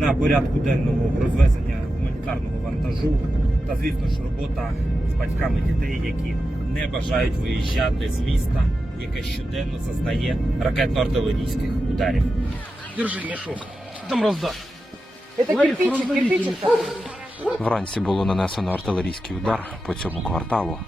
на порядку денному розвезення гуманітарного вантажу та, звісно ж, робота з батьками дітей, які не бажають виїжджати з міста, яке щоденно зазнає ракетно-артилерійських ударів. Держи мішок, там роздаш. Вранці було нанесено артилерійський удар по цьому кварталу.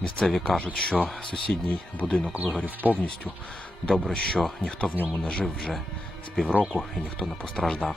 Місцеві кажуть, що сусідній будинок вигорів повністю. Добре, що ніхто в ньому не жив вже з півроку і ніхто не постраждав.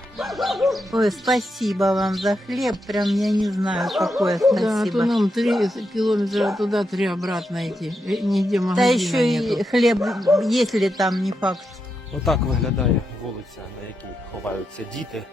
Ой, спасибо вам за хлеб. Прям я не знаю, какое Да, то нам три километра туда, три обратно идти. Э, Нигде магазина еще нету. и хлеб, там не факт. Отак виглядає вулиця, на якій ховаються діти.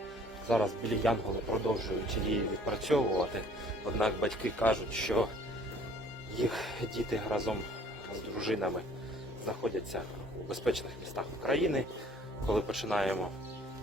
Зараз білі янголи продовжують її відпрацьовувати. Однак батьки кажуть, що їх діти разом з дружинами знаходяться у безпечних містах України. Коли починаємо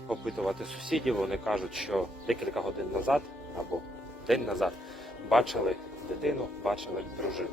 опитувати сусідів, вони кажуть, що декілька годин назад або день назад бачили дитину, бачили дружину.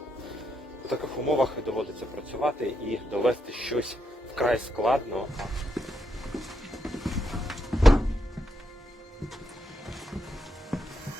У таких умовах доводиться працювати і довести щось вкрай складно.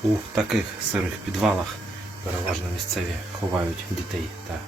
У таких сирих підвалах переважно місцеві ховають дітей та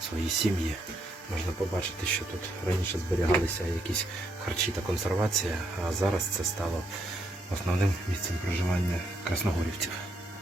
свої сім'ї. Можна побачити, що тут раніше зберігалися якісь харчі та консервація, а зараз це стало основним місцем проживання красногорівців.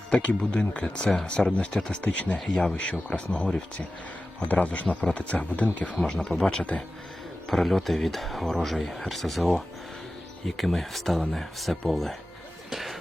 Такі будинки це середньостатистичне явище у Красногорівці. Одразу ж напроти цих будинків можна побачити перельоти від ворожої РСЗО, якими встелене все поле.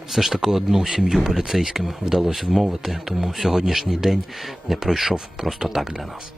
Все ж таки одну сім'ю поліцейським вдалося вмовити, тому сьогоднішній день не пройшов просто так для нас.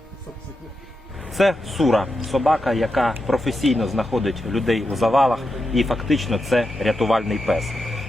Це сура, собака, яка професійно знаходить людей у завалах, і фактично це рятувальний пес.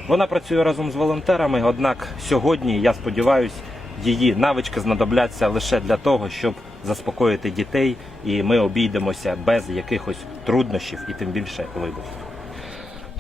Вона працює разом з волонтерами, однак сьогодні, я сподіваюся, її навички знадобляться лише для того, щоб заспокоїти дітей, і ми обійдемося без якихось труднощів і тим більше вибухів.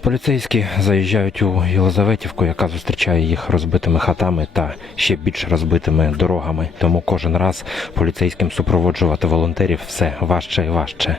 Поліцейські заїжджають у Єлизаветівку, яка зустрічає їх розбитими хатами та ще більш розбитими дорогами. Тому кожен раз поліцейським супроводжувати волонтерів все важче і важче.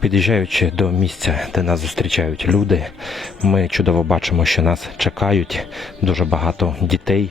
Під'їжджаючи до місця, де нас зустрічають люди, ми чудово бачимо, що нас чекають дуже багато дітей.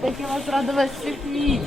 Хотела сразу вас всех видеть.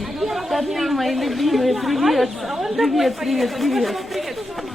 Коты мои любимые, привет. Привет, привет, привет.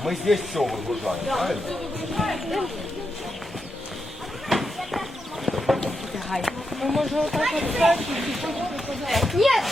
мы здесь все выгружаем, да, правильно? Мы можем вот так вот Нет!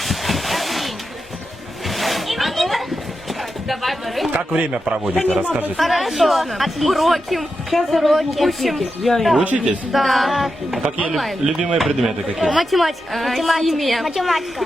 Как время проводите, расскажите. Хорошо, отлично. Уроки. Сейчас уроки. Учим. Я. Учитесь? Да. А какие лю- любимые предметы какие? Математика. А, математика. Химия. Математика.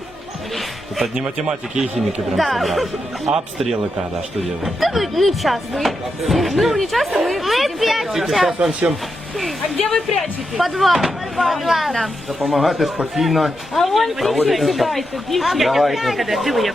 Тут одни математики и химики прям Да. собрались. А обстрелы когда? Что делают? Да, ну, не часто. Ну, не часто мы... Мы прячемся. Сейчас вам всем Подвал. Подвал. Да. допомагати спокійно. А вон Проводите. Давайте.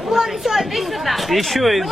Вон еще один. Еще иду.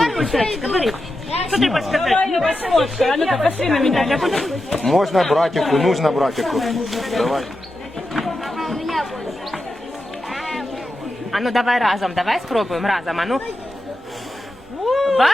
Можна братику, нужно братику. Давай. А ну давай разом, давай спробуємо разом. А ну. Ба?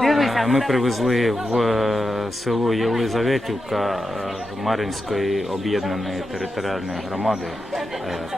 Дивися. Ми привезли в е, село Єлизаветівка е, Мар'їнської об'єднаної територіальної громади е,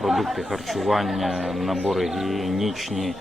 продукти харчування, набори гігієнічні,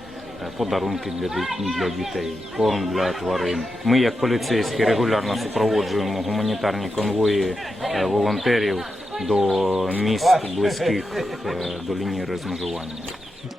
подарунки для, дітей, корм для тварин. Ми, як поліцейські, регулярно супроводжуємо гуманітарні конвої волонтерів до міст близьких е, до лінії розмежування.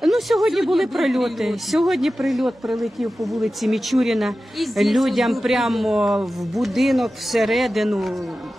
Ну, сьогодні були прильоти. Сьогодні прильот прилетів по вулиці Мічуріна. Людям прямо в будинок всередину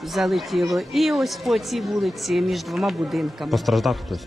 залетіло. І ось по цій вулиці між двома будинками. Постраждав хтось?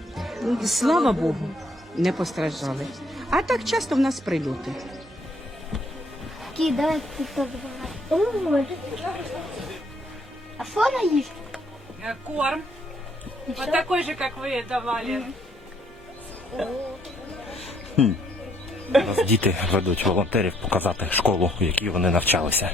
Слава Богу, не постраждали. А так часто в нас прильоти. Кидай, кто Ой. А что она есть? Корм. Вот такой же, как вы давали. Нас діти ведуть волонтерів показати школу, в якій вони навчалися.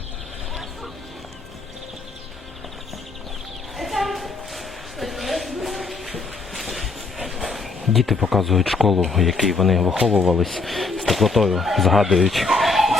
Діти показують школу, в якій вони виховувались з теплотою, згадують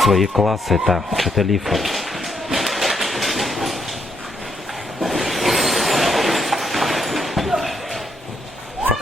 свої класи та вчителів.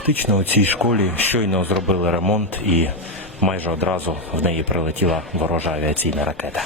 Фактично у цій школі щойно зробили ремонт і майже одразу в неї прилетіла ворожа авіаційна ракета.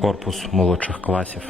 Корпус молодших класів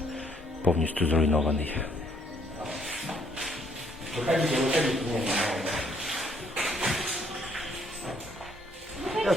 повністю зруйнований.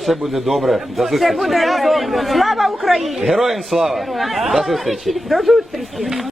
Все буде добре. До зустрічі. Слава Україні! Героям слава! До зустрічі! До зустрічі!